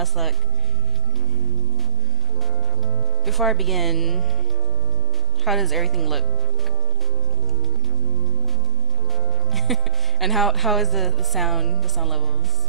Hi, Asluck. Before I begin, how does everything look? and how how is the, the sound, the sound levels?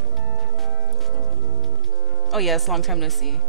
Oh yes, long time no see.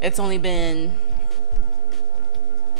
It's only been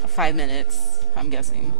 five minutes, I'm guessing.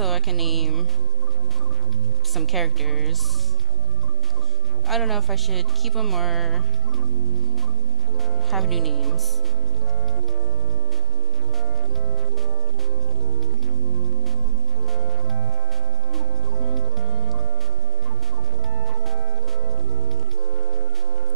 Also, I can name some characters. I don't know if I should keep them or have new names.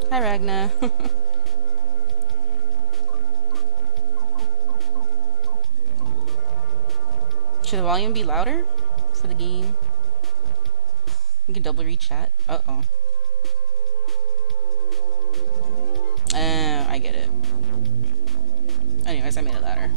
Hi, Ragna. Should the volume be louder for the game? We can double reach chat. Uh oh. Uh, I get it. Anyways, I made it louder.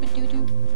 Wait,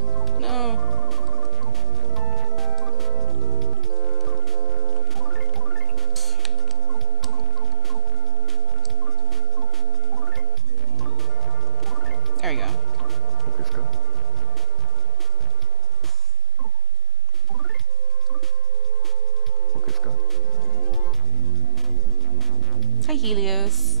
Helios.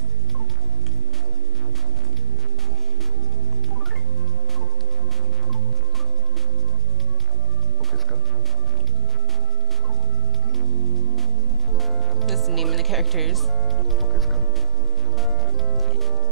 Just naming the characters.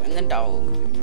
And the dog.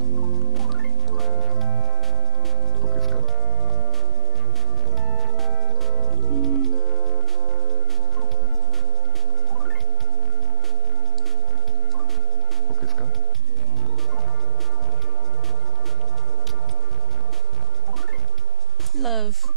Love.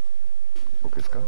Okay. is.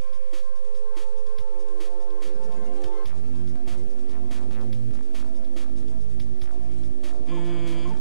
Mm.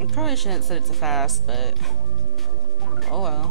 I probably shouldn't set it to fast, but oh well.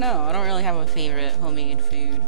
Don't know. I don't really have a favorite homemade food.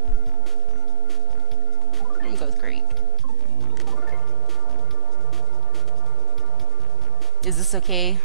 I'm gonna go with. Is this okay?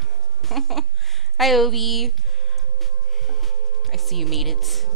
Hi, Obi. I see you made it.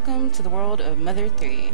Welcome to the world of Mother 3.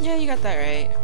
Yeah, you got that right.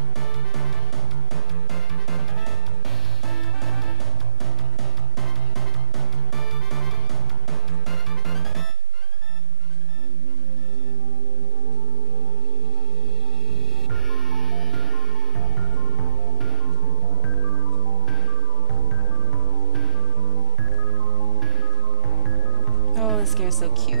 This game is so cute.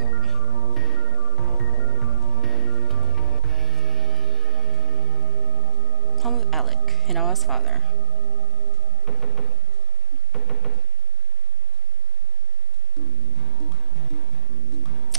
Alec, Hinawa's father.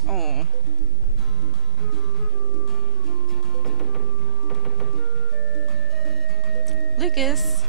Oh. Lucas!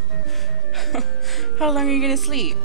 How long are you gonna sleep?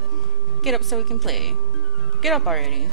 Get up so we can play. Get up already.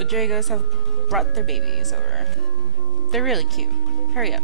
The Dragos have brought their babies over. They're really cute. Hurry up.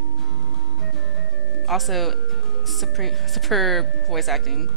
Also, super, superb voice acting.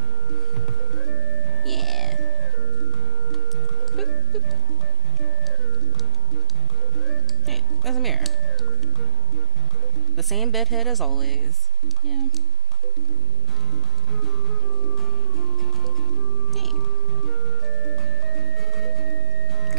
Yeah. Hey, there's a mirror. The same bedhead as always. Yeah.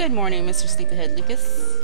Good morning, Mr. Sleepyhead Lucas.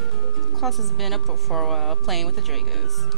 Klaus has been up for a while playing with the Dragos.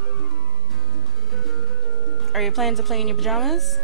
Are you planning to play in your pajamas?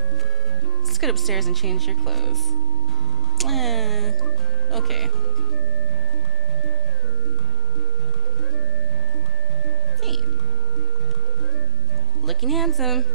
Let's get upstairs and change your clothes. Eh, okay. Hey. Looking handsome.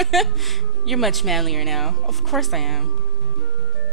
You're much manlier now. Of course I am.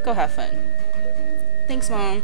Go have fun. Thanks, Mom.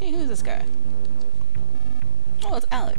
Hey, who's this guy? Oh, it's Alec.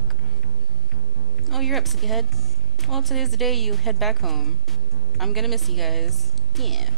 Oh, you're up, Sleepyhead. Well, today's the day you head back home. I'm gonna miss you guys. Yeah.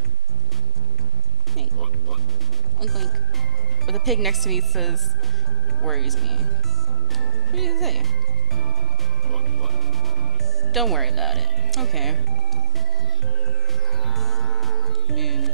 Hey. Oink oink. But the pig next to me says, worries me. What do you say? Don't worry about it. Okay. Moo.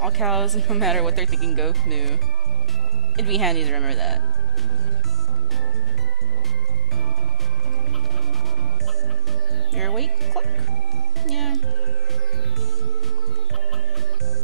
All cows, no matter what they're thinking, go moo. It'd be handy to remember that. You're awake? Yeah.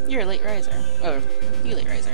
You're a late riser. Oh, you late riser.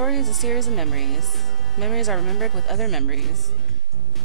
Story is a series of memories. Memories are remembered with other memories,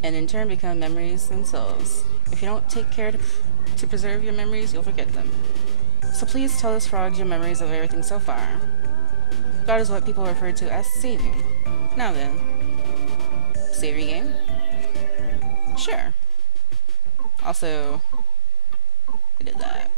and in turn become memories themselves. If you don't take care to, to preserve your memories, you'll forget them. So please tell us frogs your memories of everything so far. God is what people refer to as saving. Now then, save your game? Sure. Also, I did that.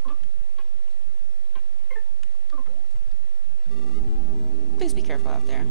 Please be careful out there.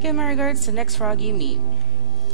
Give my regards to next frog you meet.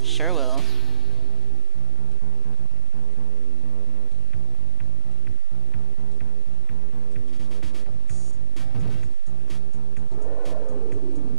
Sure will.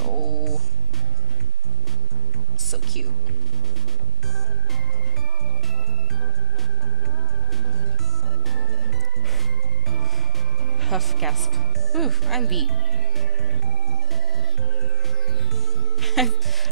Oh. So cute. Huff gasp. Oof, I'm beat.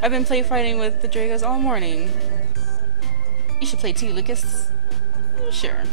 I've been play fighting with the Dragos all morning. You should play too, Lucas. Mm, sure.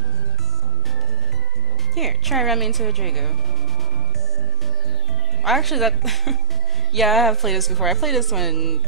Here, try ramming into a Drago. Actually, that... yeah, I have played this before. I played this when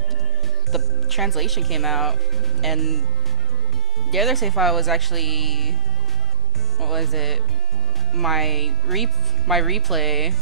the translation came out, and the other save file was actually... What was it? My re my replay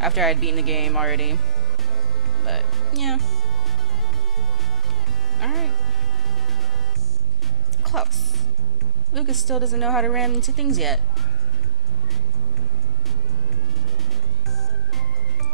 after I'd beaten the game already. But, yeah. Alright. Close. Lucas still doesn't know how to ram into things yet.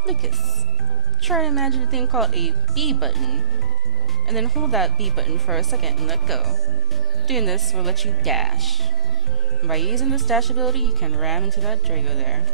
Lucas, try to imagine a thing called a B button, and then hold that B button for a second and let go. Doing this will let you dash. And by using this dash ability, you can ram into that Drago there.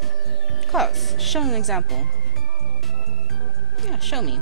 Klaus, show an example. Yeah, show me.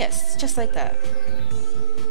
Yes, just like that.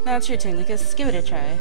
Now it's your turn, Lucas. Give it a try.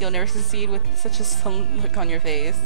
You'll never succeed with such a sullen look on your face.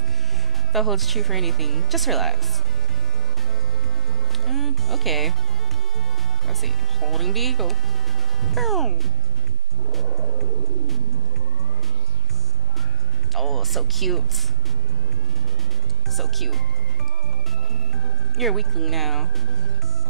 That holds true for anything. Just relax. Mm, okay. Let's see. Holding B, go. Oh, so cute. So cute. You're a weakling now.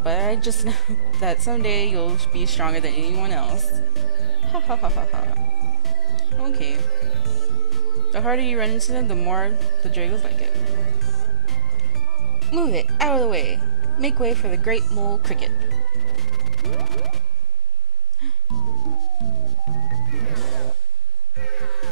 But I just know that someday you'll be stronger than anyone else. Ha ha ha ha ha. Okay. The harder you run into them, the more the Dragos like it. Move it out of the way. Make way for the great mole cricket.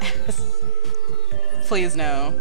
Please no.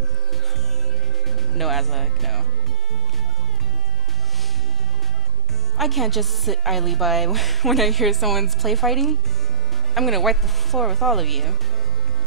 No Azak, no. I can't just sit idly by when I hear someone's play fighting. I'm gonna wipe the floor with all of you.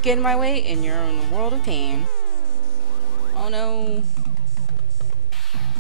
Get in my way and you're in a world of pain. Oh no.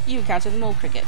You encounter the mole cricket.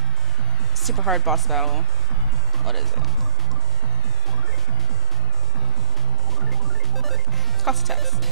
Super hard boss battle. What is it? Cost test.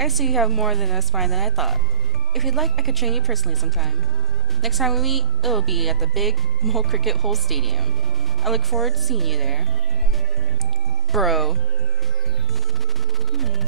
I see you have more than a spine than I thought. If you'd like, I could train you personally sometime. Next time we meet, it'll be at the big Mole Cricket Hole Stadium. I look forward to seeing you there. Bro. Hmm.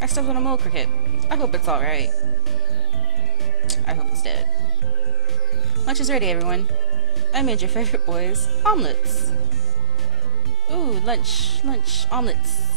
I stepped on a mole cricket. I hope it's alright. I hope it's dead. Lunch is ready, everyone. I made your favorite boys. Omelets. Ooh, lunch, lunch, omelets.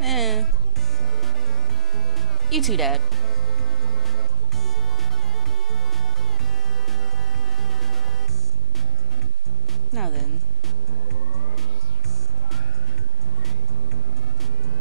Eh. You too, Dad. Now then.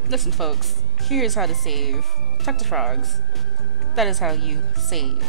Listen, folks. Here's how to save. Talk to frogs. That is how you save.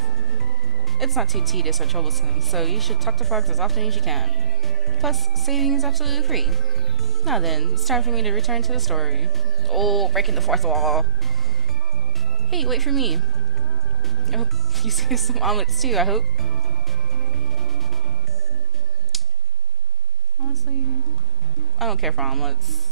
It's not too tedious or troublesome, so you should talk to frogs as often as you can. Plus, saving is absolutely free. Now then, it's time for me to return to the story. Oh, breaking the fourth wall. Hey, wait for me. I hope you save some omelets too, I hope. Honestly, I don't care for omelets.